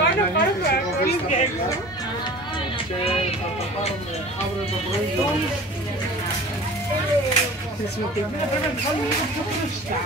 Πάνω, πάνω, πάνω, πολύ και έξω. Και θα τα πάρουμε αύριο το πρωί. Χρησιμοποιημένα πρέπει να το βάλουμε λίγο πιο μπροστά.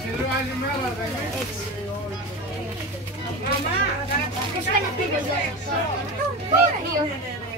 Σχεδόν άλλη μέρα δεν είναι. Μαμά, Πώς κάνει αυτό το Δύο.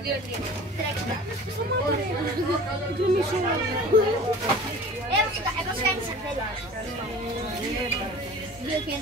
Δύο, τρία. Τρέξτε. Έχω και- έχω κάνει σαν θέλω. Δύο και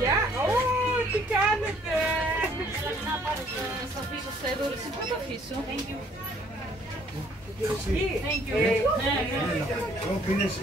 Γεια, ω, τι κάνετε. Θα αφήσω στο εδώ, εσύ πού θα αφήσω. Εκεί. Ε,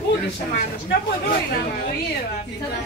Πού είσαι Μάνος, κάπου εδώ είναι. Θα το